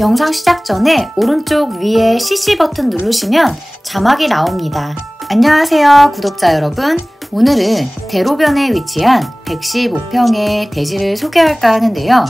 영상 시작 전에 오른쪽 위에 CC 버튼 누르시면 자막이 나옵니다. 안녕하세요 구독자 여러분 오늘은 대로변에 위치한 115평의 대지를 소개할까 하는데요.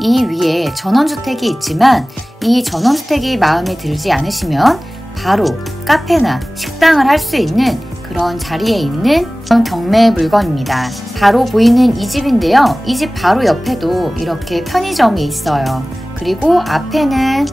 이 위에 전원주택이 있지만 이 전원주택이 마음에 들지 않으시면 바로 카페나 식당을 할 수 있는 그런 자리에 있는 경매 물건입니다. 바로 보이는 이 집인데요. 이 집 바로 옆에도 이렇게 편의점이 있어요. 그리고 앞에는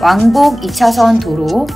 왕복 2차선 도로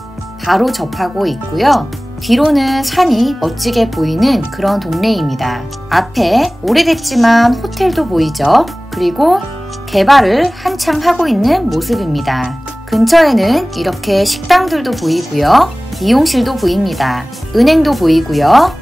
바로 접하고 있고요. 뒤로는 산이 멋지게 보이는 그런 동네입니다. 앞에 오래됐지만 호텔도 보이죠? 그리고 개발을 한창 하고 있는 모습입니다. 근처에는 이렇게 식당들도 보이고요. 미용실도 보입니다. 은행도 보이고요.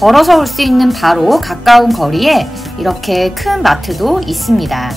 걸어서 올 수 있는 바로 가까운 거리에 이렇게 큰 마트도 있습니다.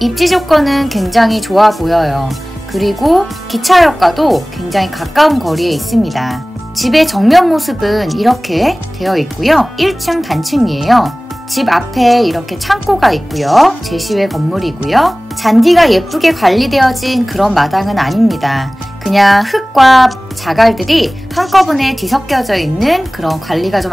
입지 조건은 굉장히 좋아 보여요. 그리고 기차역과도 굉장히 가까운 거리에 있습니다. 집의 정면 모습은 이렇게 되어 있고요. 1층 단층이에요. 집 앞에 이렇게 창고가 있고요. 제시회 건물이고요. 잔디가 예쁘게 관리되어진 그런 마당은 아닙니다. 그냥 흙과 자갈들이 한꺼번에 뒤섞여져 있는 그런 관리가 좀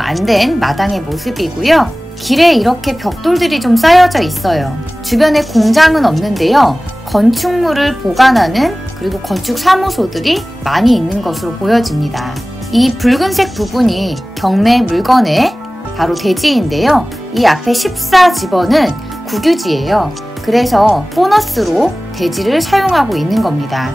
안 된 마당의 모습이고요. 길에 이렇게 벽돌들이 좀 쌓여져 있어요. 주변에 공장은 없는데요. 건축물을 보관하는 그리고 건축 사무소들이 많이 있는 것으로 보여집니다. 이 붉은색 부분이 경매 물건의 바로 대지인데요. 이 앞에 14집원은 국유지예요. 그래서 보너스로 대지를 사용하고 있는 겁니다.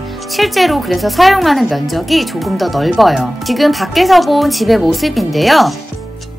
실제로 그래서 사용하는 면적이 조금 더 넓어요. 지금 밖에서 본 집의 모습인데요.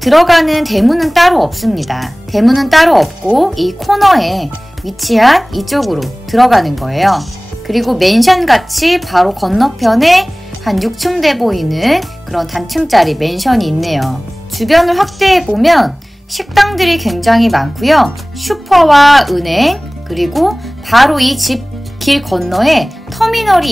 들어가는 대문은 따로 없습니다. 대문은 따로 없고 이 코너에 위치한 이쪽으로 들어가는 거예요. 그리고 맨션 같이 바로 건너편에 한 6층 돼 보이는 그런 단층짜리 맨션이 있네요. 주변을 확대해 보면 식당들이 굉장히 많고요. 슈퍼와 은행 그리고 바로 이 집 길 건너에 터미널이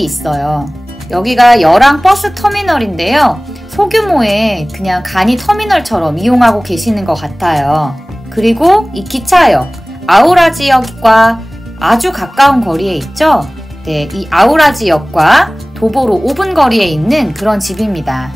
있어요. 여기가 열왕 버스 터미널인데요. 소규모의 그냥 간이 터미널처럼 이용하고 계시는 것 같아요. 그리고 이 기차역, 아우라 지역과 아주 가까운 거리에 있죠? 네, 이 아우라 지역과 도보로 5분 거리에 있는 그런 집입니다.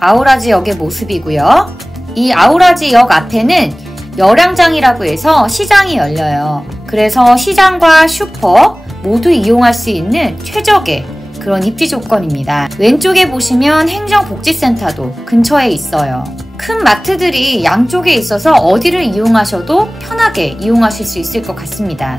아우라 지역의 모습이고요. 이 아우라 지역 앞에는 열양장이라고 해서 시장이 열려요. 그래서 시장과 슈퍼 모두 이용할 수 있는 최적의 그런 입지 조건입니다. 왼쪽에 보시면 행정복지센터도 근처에 있어요. 큰 마트들이 양쪽에 있어서 어디를 이용하셔도 편하게 이용하실 수 있을 것 같습니다.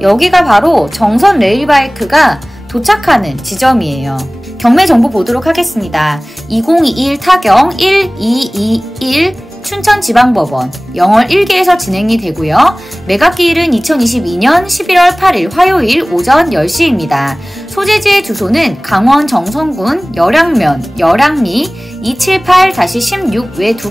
여기가 바로 정선 레일바이크가 도착하는 지점이에요. 경매 정보 보도록 하겠습니다. 2021 타경 1221 춘천지방법원 영월 1기에서 진행이 되고요. 매각기일은 2022년 11월 8일 화요일 오전 10시입니다. 소재지의 주소는 강원 정선군 열양면 열양리 278-16 외 두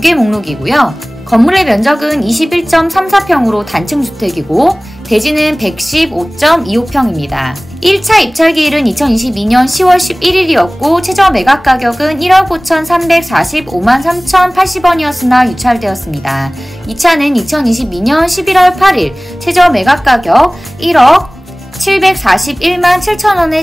개 목록이고요. 건물의 면적은 21.34평으로 단층주택이고 대지는 115.25평입니다. 1차 입찰기일은 2022년 10월 11일이었고 최저 매각 가격은 1억 5,345만 3,080원이었으나 유찰되었습니다. 2차는 2022년 11월 8일 최저 매각 가격 1억 741만 7천원에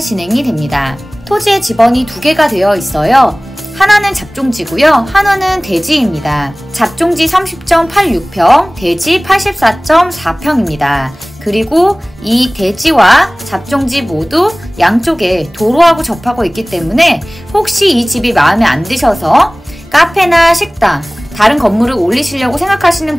진행이 됩니다. 토지의 지번이 두 개가 되어 있어요. 하나는 잡종지고요. 하나는 대지입니다. 잡종지 30.86평, 대지 84.4평입니다. 그리고 이 대지와 잡종지 모두 양쪽에 도로하고 접하고 있기 때문에 혹시 이 집이 마음에 안 드셔서 카페나 식당, 다른 건물을 올리시려고 생각하시는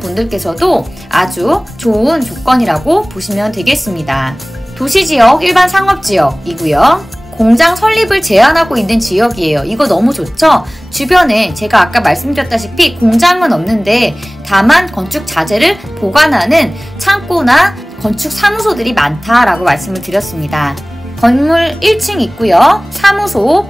분들께서도 아주 좋은 조건이라고 보시면 되겠습니다. 도시지역, 일반 상업지역이고요. 공장 설립을 제한하고 있는 지역이에요. 이거 너무 좋죠? 주변에 제가 아까 말씀드렸다시피 공장은 없는데 다만 건축 자재를 보관하는 창고나 건축 사무소들이 많다라고 말씀을 드렸습니다. 건물 1층 있고요. 사무소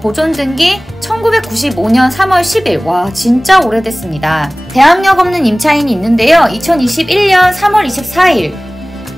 보존 등기 1995년 3월 10일. 와, 진짜 오래됐습니다. 대학력 없는 임차인이 있는데요. 2021년 3월 24일.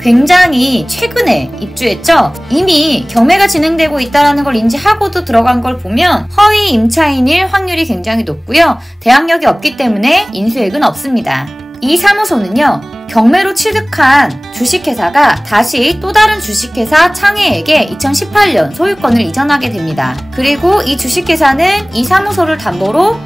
굉장히 최근에 입주했죠. 이미 경매가 진행되고 있다는 걸 인지하고도 들어간 걸 보면 허위 임차인일 확률이 굉장히 높고요. 대학력이 없기 때문에 인수액은 없습니다. 이 사무소는요, 경매로 취득한 주식회사가 다시 또 다른 주식회사 창해에게 2018년 소유권을 이전하게 됩니다. 그리고 이 주식회사는 이 사무소를 담보로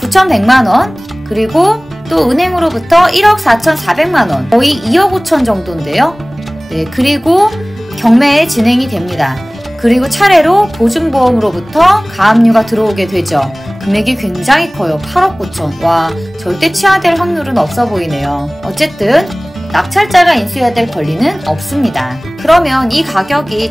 9,100만원, 그리고 또 은행으로부터 1억 4,400만원, 거의 2억 5천 정도인데요. 네, 그리고 경매에 진행이 됩니다. 그리고 차례로 보증보험으로부터 가압류가 들어오게 되죠. 금액이 굉장히 커요. 8억 9천. 와, 절대 취하될 확률은 없어 보이네요. 어쨌든 낙찰자가 인수해야 될 권리는 없습니다. 그러면 이 가격이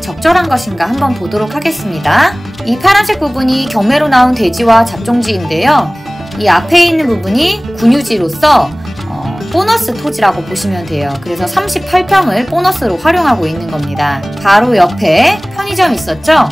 적절한 것인가 한번 보도록 하겠습니다. 이 파란색 부분이 경매로 나온 대지와 잡종지인데요. 이 앞에 있는 부분이 군유지로서 어, 보너스 토지라고 보시면 돼요. 그래서 38평을 보너스로 활용하고 있는 겁니다. 바로 옆에 편의점 있었죠?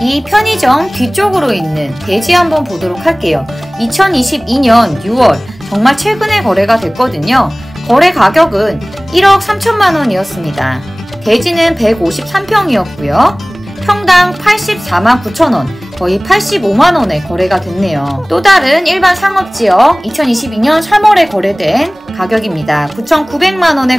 이 편의점 뒤쪽으로 있는 대지 한번 보도록 할게요. 2022년 6월 정말 최근에 거래가 됐거든요. 거래 가격은 1억 3천만 원이었습니다. 대지는 153평이었고요. 평당 84만 9천 원, 거의 85만 원에 거래가 됐네요. 또 다른 일반 상업지역 2022년 3월에 거래된 가격입니다. 9,900만 원에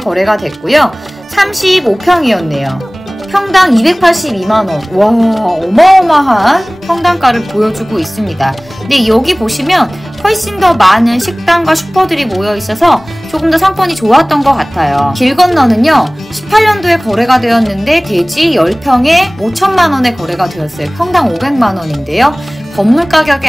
거래가 됐고요. 35평이었네요. 평당 282만원. 와, 어마어마한 평당가를 보여주고 있습니다. 근데 여기 보시면 훨씬 더 많은 식당과 슈퍼들이 모여 있어서 조금 더 상권이 좋았던 것 같아요. 길 건너는요, 18년도에 거래가 되었는데 대지 10평에 5천만원에 거래가 되었어요. 평당 500만원인데요. 건물 가격이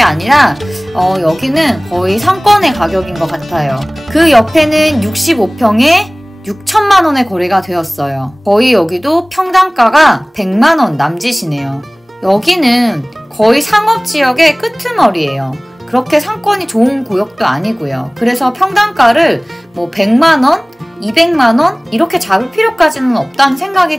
아니라 어, 여기는 거의 상권의 가격인 것 같아요. 그 옆에는 65평에 6천만 원에 거래가 되었어요. 거의 여기도 평당가가 100만 원 남짓이네요. 여기는 거의 상업지역의 끄트머리예요. 그렇게 상권이 좋은 구역도 아니고요. 그래서 평당가를 뭐 100만 원, 200만 원 이렇게 잡을 필요까지는 없다는 생각이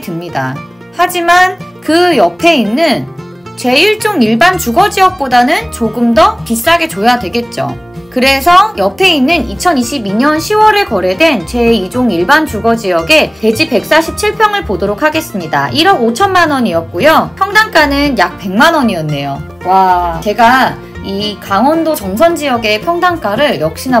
듭니다. 하지만 그 옆에 있는 제1종 일반 주거지역보다는 조금 더 비싸게 줘야 되겠죠. 그래서 옆에 있는 2022년 10월에 거래된 제2종 일반 주거지역의 대지 147평을 보도록 하겠습니다. 1억 5천만 원이었고요. 평당가는 약 100만 원이었네요. 와, 제가 이 강원도 정선 지역의 평당가를 역시나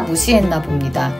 무시했나 봅니다.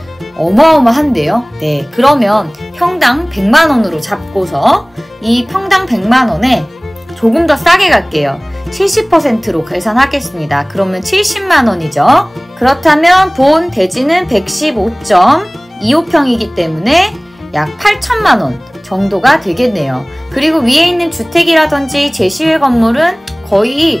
어마어마한데요? 네, 그러면 평당 100만 원으로 잡고서 이 평당 100만 원에 조금 더 싸게 갈게요. 70%로 계산하겠습니다. 그러면 70만 원이죠. 그렇다면 본 대지는 115.25평이기 때문에 약 8천만 원 정도가 되겠네요. 그리고 위에 있는 주택이라든지 제시회 건물은 거의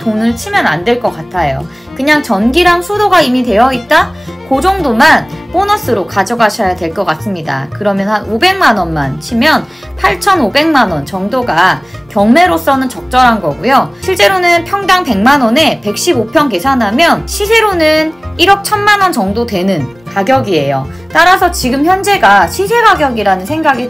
돈을 치면 안 될 것 같아요. 그냥 전기랑 수도가 이미 되어 있다? 그 정도만 보너스로 가져가셔야 될 것 같습니다. 그러면 한 500만 원만 치면 8,500만 원 정도가 경매로서는 적절한 거고요. 실제로는 평당 100만 원에 115평 계산하면 시세로는 1억 1천만 원 정도 되는 가격이에요. 따라서 지금 현재가 시세 가격이라는 생각이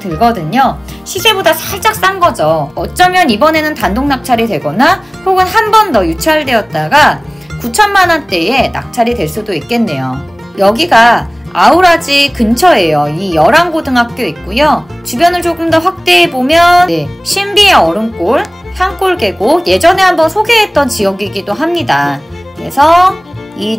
들거든요. 시세보다 살짝 싼 거죠. 어쩌면 이번에는 단독 낙찰이 되거나 혹은 한 번 더 유찰되었다가 9천만 원대에 낙찰이 될 수도 있겠네요. 여기가 아우라지 근처에요. 이 열한고등학교 있고요. 주변을 조금 더 확대해 보면 네, 신비의 얼음골, 향골 계곡 예전에 한번 소개했던 지역이기도 합니다. 그래서 이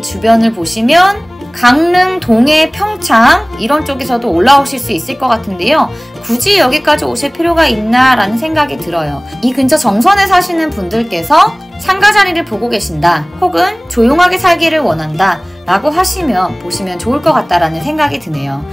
주변을 보시면 강릉, 동해, 평창 이런 쪽에서도 올라오실 수 있을 것 같은데요. 굳이 여기까지 오실 필요가 있나 라는 생각이 들어요. 이 근처 정선에 사시는 분들께서 상가 자리를 보고 계신다 혹은 조용하게 살기를 원한다 라고 하시면 보시면 좋을 것 같다라는 생각이 드네요.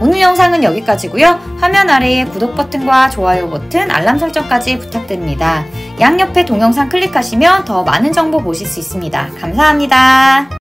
오늘 영상은 여기까지고요. 화면 아래에 구독 버튼과 좋아요 버튼, 알람 설정까지 부탁드립니다. 양옆에 동영상 클릭하시면 더 많은 정보 보실 수 있습니다. 감사합니다.